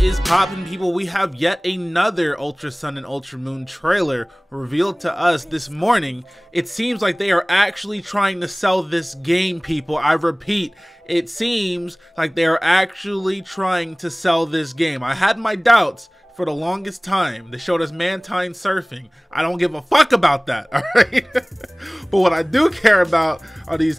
Is poppin' people? We have yet another Ultra Sun and Ultra Moon trailer revealed to us this morning. It seems like they are actually trying to sell this game, people. I repeat, it seems like they are actually trying to sell this game. I had my doubts for the longest time. They showed us Mantine surfing. I don't give a fuck about that, alright? but what I do care about are these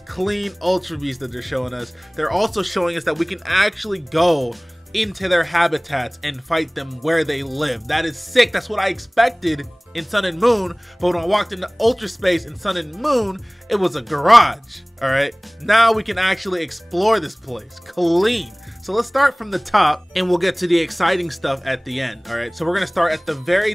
clean Ultra Beasts that they're showing us. They're also showing us that we can actually go into their habitats and fight them where they live. That is sick. That's what I expected in Sun and Moon. But when I walked into Ultra Space in Sun and Moon, it was a garage. All right. Now we can actually explore this place clean. So let's start from the top and we'll get to the exciting stuff at the end. All right. So we're going to start at the very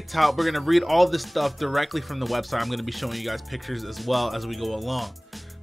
top. We're going to read all this stuff directly from the website. I'm going to be showing you guys pictures as well as we go along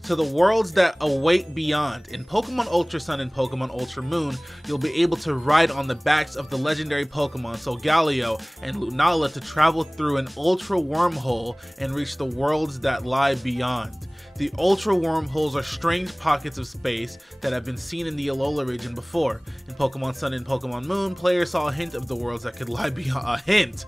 to the worlds that await beyond. In Pokemon Ultra Sun and Pokemon Ultra Moon, you'll be able to ride on the backs of the legendary Pokemon Solgaleo and Lunala to travel through an Ultra Wormhole and reach the worlds that lie beyond. The Ultra Wormholes are strange pockets of space that have been seen in the Alola region before. In Pokemon Sun and Pokemon Moon, players saw a hint of the worlds that could lie beyond. A hint!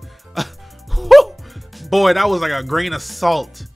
Boy, that was like a grain of salt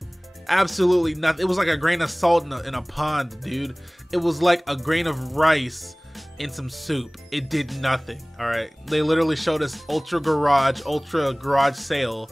absolutely nothing. It was like a grain of salt in a, in a pond, dude. It was like a grain of rice in some soup. It did nothing. All right. They literally showed us Ultra Garage, Ultra Garage Sale,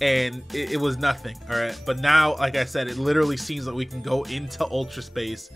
and it, it, was nothing. All right. But now, like I said, it literally seems like we can go into Ultra Space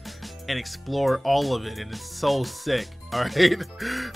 and explore all of it, and it's so sick. All right.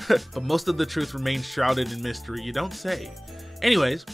but most of the truth remains shrouded in mystery. You don't say. Anyways,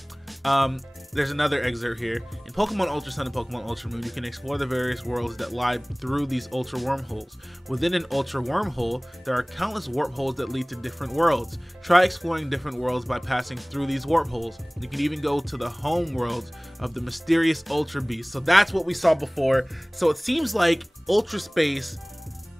um, there's another excerpt here. In Pokemon Ultra Sun and Pokemon Ultra Moon, you can explore the various worlds that lie through these Ultra Wormholes. Within an Ultra Wormhole, there are countless warp holes that lead to different worlds. Try exploring different worlds by passing through these warp holes. You can even go to the home worlds of the mysterious Ultra Beast. So that's what we saw before. So it seems like Ultra Space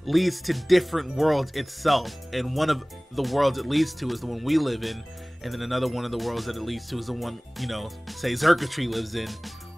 leads to different worlds itself, and one of the worlds it leads to is the one we live in and then another one of the worlds that it leads to is the one you know, say Xurkitree lives in,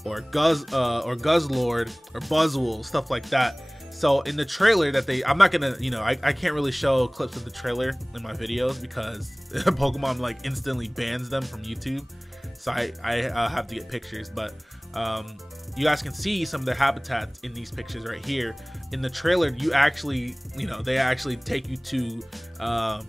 or Guz uh, or Guzzlord or Buzzwole, stuff like that. So in the trailer that they, I'm not gonna, you know, I, I can't really show clips of the trailer in my videos because Pokemon like instantly bans them from YouTube. So I, I uh, have to get pictures, but um, you guys can see some of the habitats in these pictures right here. In the trailer, you actually, you know, they actually take you to um,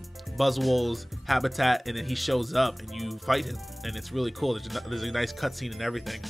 Buzzwole's habitat, and then he shows up and you fight him, and it's really cool. There's a, there's a nice cutscene and everything.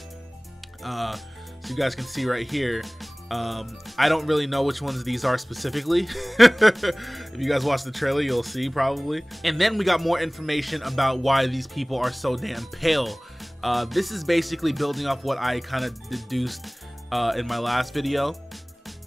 Uh, so you guys can see right here. Um, I don't really know which ones these are specifically. if you guys watch the trailer, you'll see probably. And then we got more information about why these people are so damn pale. Uh, this is basically building off what I kind of deduced uh, in my last video.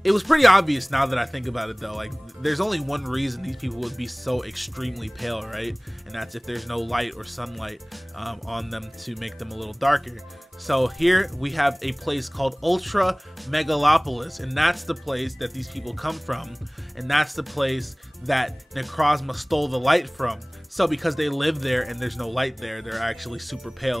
It was pretty obvious now that I think about it though. Like there's only one reason these people would be so extremely pale, right? And that's if there's no light or sunlight um, on them to make them a little darker. So here we have a place called Ultra Megalopolis, and that's the place that these people come from, and that's the place that Necrozma stole the light from. So because they live there and there's no light there, they're actually super pale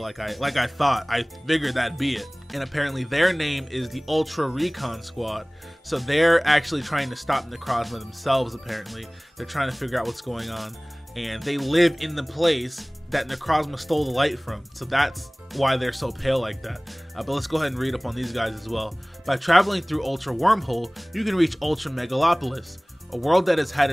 like I like I thought. I figured that'd be it. And apparently their name is the Ultra Recon Squad. So they're actually trying to stop Necrozma themselves apparently. They're trying to figure out what's going on and they live in the place that Necrozma stole the light from. So that's why they're so pale like that. Uh, but let's go ahead and read up on these guys as well. By traveling through Ultra Wormhole, you can reach Ultra Megalopolis a world that has had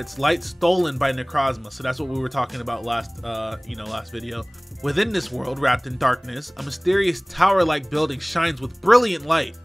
its light stolen by Necrozma. So that's what we were talking about last, uh, you know, last video. Within this world, wrapped in darkness, a mysterious tower-like building shines with brilliant light.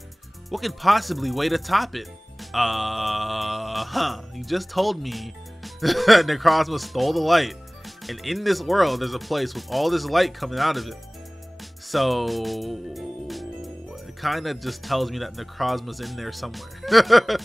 What could possibly wait atop it? Uh, huh. You just told me Necrozma stole the light. And in this world, there's a place with all this light coming out of it. So, it kind of just tells me that Necrozma's in there somewhere.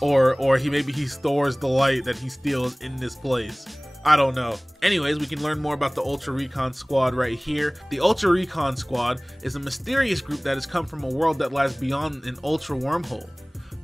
or or he maybe he stores the light that he steals in this place. I don't know. Anyways, we can learn more about the Ultra Recon Squad right here. The Ultra Recon Squad is a mysterious group that has come from a world that lies beyond an Ultra Wormhole.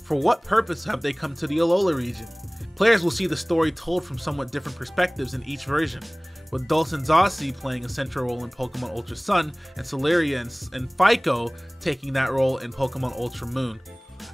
For what purpose have they come to the Alola region? Players will see the story told from somewhat different perspectives in each version, with Dulcin Zossie playing a central role in Pokemon Ultra Sun, and Soliera and, and Phyco taking that role in Pokemon Ultra Moon.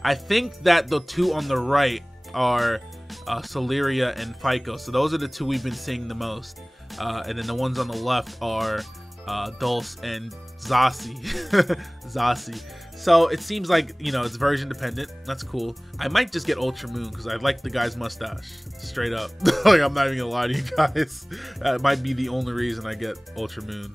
I think that the two on the right are uh, Soliera and Phyco. So those are the two we've been seeing the most. Uh, and then the ones on the left are uh, Dulse and Zossie. Zossie. So it seems like, you know, it's version dependent. That's cool. I might just get Ultra Moon because I like the guy's mustache. Straight up. like, I'm not even gonna lie to you guys. That might be the only reason I get Ultra Moon,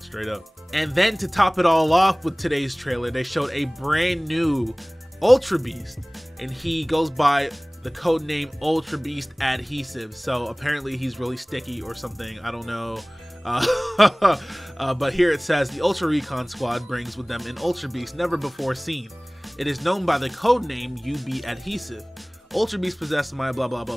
straight up. And then to top it all off with today's trailer, they showed a brand new Ultra Beast. And he goes by the code name Ultra Beast Adhesive. So apparently he's really sticky or something. I don't know. Uh, uh, but here it says the Ultra Recon Squad brings with them an Ultra Beast never before seen. It is known by the code name UB Adhesive. Ultra Beast possesses my blah blah blah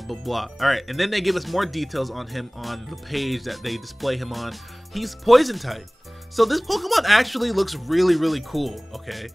blah blah. All right, and then they give us more details on him on the page that they display him on. He's poison type. So this Pokemon actually looks really really cool. Okay,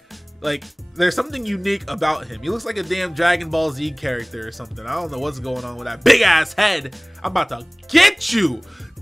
like there's something unique about him. He looks like a damn Dragon Ball Z character or something. I don't know what's going on with that big ass head. I'm about to get you.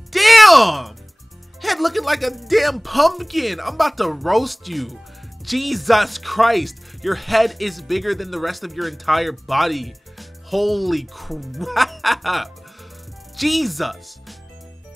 Damn! Head looking like a damn pumpkin. I'm about to roast you. Jesus Christ. Your head is bigger than the rest of your entire body. Holy crap. Jesus.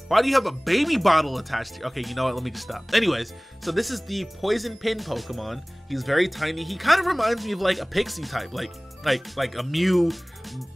Why do you have a baby bottle attached to you? Okay, you know what? Let me just stop. Anyways, so this is the Poison Pin Pokemon. He's very tiny. He kind of reminds me of like a Pixie type, like like like a Mew,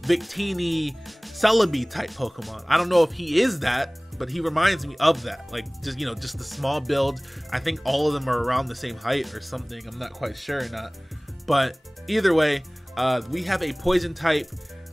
Victini, Celebi type Pokemon. I don't know if he is that, but he reminds me of that. Like just you know, just the small build. I think all of them are around the same height or something. I'm not quite sure or not. But either way, uh, we have a poison type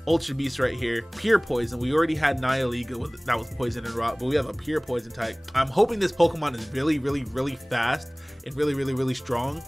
Ultra Beast right here, pure poison. We already had Nihilego with that was poison and rock, but we have a pure poison type. I'm hoping this Pokemon is really, really, really fast and really, really, really strong,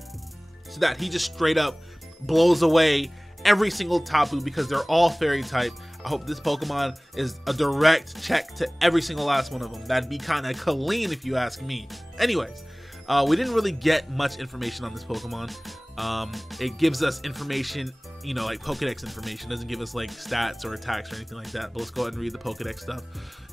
so that he just straight up blows away every single Tapu because they're all fairy type. I hope this Pokemon is a direct check to every single last one of them. That'd be kind of clean if you ask me. Anyways, uh, we didn't really get much information on this Pokemon. Um, it gives us information, you know, like Pokedex information. It doesn't give us like stats or attacks or anything like that. But let's go ahead and read the Pokedex stuff.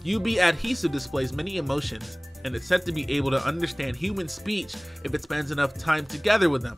UB Adhesive displays many emotions, and it's said to be able to understand human speech if it spends enough time together with them.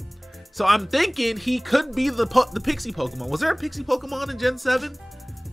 So I'm thinking he could be the the Pixie Pokemon. Was there a Pixie Pokemon in Gen 7?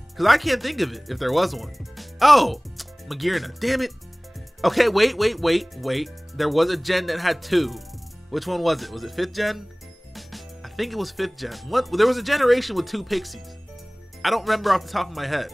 Because I can't think of it if there was one. Oh, Magearna. Damn it. Okay, wait, wait, wait, wait. There was a gen that had two. Which one was it? Was it 5th gen? Think it was 5th gen. What? There was a generation with two Pixies. I don't remember off the top of my head,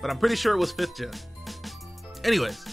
but I'm pretty sure it was 5th gen. Anyways,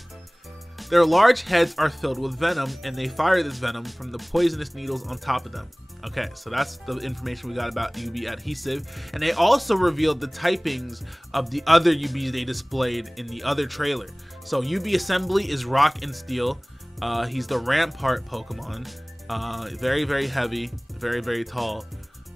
their large heads are filled with venom and they fire this venom from the poisonous needles on top of them. Okay, so that's the information we got about UB adhesive. And they also revealed the typings of the other UBs they displayed in the other trailer. So UB assembly is rock and steel. Uh, he's the rampart Pokemon. Uh, very, very heavy, very, very tall.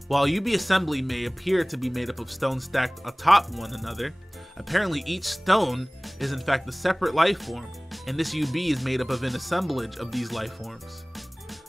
While UB assembly may appear to be made up of stones stacked atop one another, apparently each stone is in fact a separate life form, and this UB is made up of an assemblage of these life forms.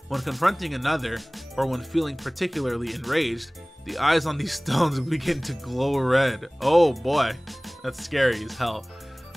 When confronting another, or when feeling particularly enraged, the eyes on these stones begin to glow red. Oh boy, that's scary as hell.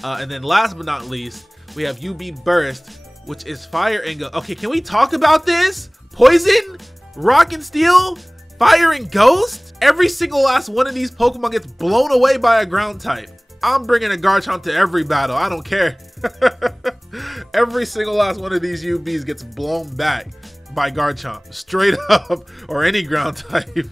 Uh, and then last but not least, we have UB Burst, which is fire and go. Okay, can we talk about this? Poison, rock and steel, fire and ghost. Every single last one of these Pokemon gets blown away by a ground type. I'm bringing a Garchomp to every battle. I don't care. every single last one of these UBs gets blown back by Garchomp, straight up, or any ground type.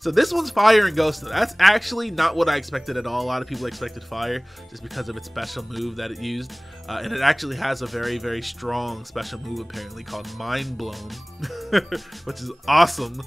so this one's Fire and Ghost. That's actually not what I expected at all. A lot of people expected Fire just because of its special move that it used. Uh, and it actually has a very, very strong special move apparently called Mind Blown, which is awesome.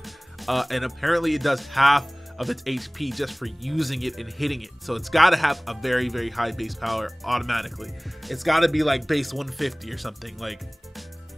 Uh, and apparently it does half of its HP just for using it and hitting it. So it's got to have a very, very high base power automatically. It's got to be like base 150 or something. Like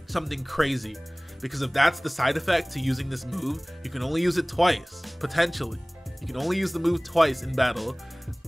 something crazy. Because if that's the side effect to using this move, you can only use it twice, potentially. You can only use the move twice in battle,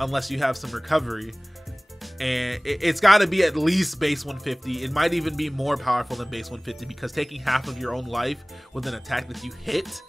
unless you have some recovery. And it's got to be at least base 150. It might even be more powerful than base 150 because taking half of your own life with an attack that you hit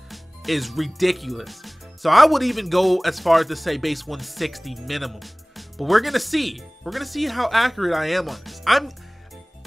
is ridiculous. So I would even go as far as to say base 160 minimum. But we're gonna see. We're gonna see how accurate I am on this. I'm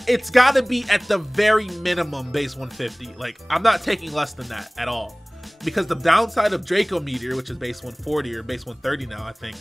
it's got to be at the very minimum base 150. Like, I'm not taking less than that at all. Because the downside of Draco Meteor, which is base 140 or base 130 now, I think,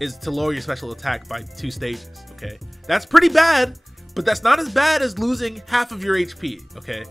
is to lower your special attack by two stages, okay? That's pretty bad, but that's not as bad as losing half of your HP, okay?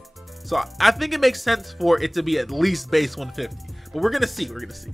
So I think it makes sense for it to be at least base 150. But we're gonna see, we're gonna see.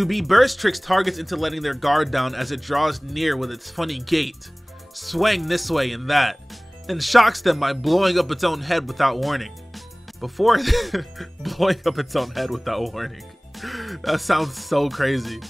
UB Burst tricks targets into letting their guard down as it draws near with its funny gait, swaying this way and that, then shocks them by blowing up its own head without warning. Before blowing up its own head without warning. That sounds so crazy.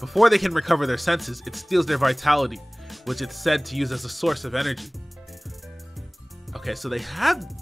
Before they can recover their senses, it steals their vitality, which it's said to use as a source of energy. Okay, so they have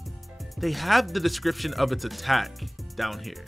they have the description of its attack down here,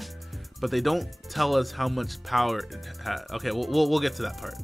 but they don't tell us how much power it has. Okay, we'll, we'll, we'll get to that part.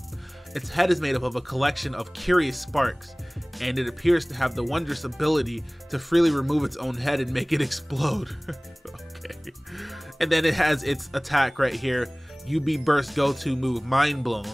Its head is made up of a collection of curious sparks, and it appears to have the wondrous ability to freely remove its own head and make it explode. okay. And then it has its attack right here, UB Burst go-to move, Mind Blown.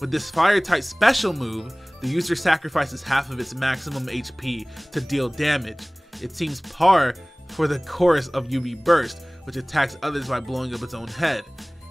With this fire type special move, the user sacrifices half of its maximum HP to deal damage. It seems par for the chorus of UB Burst, which attacks others by blowing up its own head.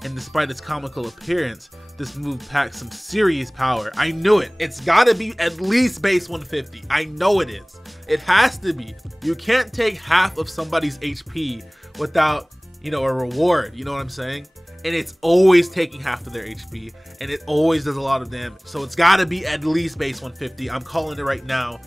And despite its comical appearance, this move packs some serious power. I knew it. It's gotta be at least base 150. I know it is. It has to be. You can't take half of somebody's HP without, you know, a reward. You know what I'm saying? And it's always taking half of their HP, and it always does a lot of damage. So it's gotta be at least base 150. I'm calling it right now,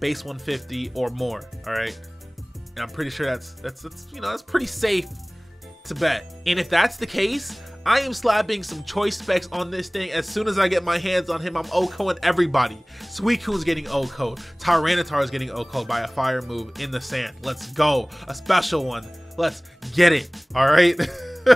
base 150 or more. All right. And I'm pretty sure that's that's that's you know that's pretty safe to bet. And if that's the case, I am slapping some choice specs on this thing. As soon as I get my hands on him, I'm OHKOing everybody. Suicune's getting OHKO'd. Tyranitar is getting OHKO'd by a fire move in the sand. Let's go. A special one. Let's get it. All right.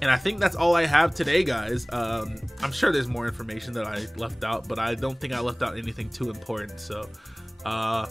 and I think that's all I have today, guys. Um, I'm sure there's more information that I left out, but I don't think I left out anything too important. So, uh,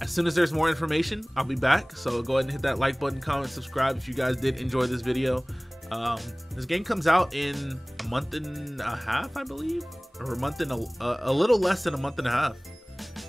as soon as there's more information, I'll be back. So go ahead and hit that like button, comment, subscribe if you guys did enjoy this video. Um, this game comes out in a month and a half, I believe, or a month and a, a little less than a month and a half.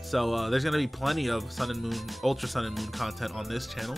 So uh, there's gonna be plenty of Sun and Moon, Ultra Sun and Moon content on this channel.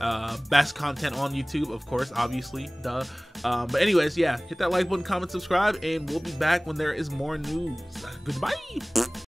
Uh, best content on YouTube, of course, obviously, duh. Um, but anyways, yeah, hit that like button, comment, subscribe, and we'll be back when there is more news. Goodbye.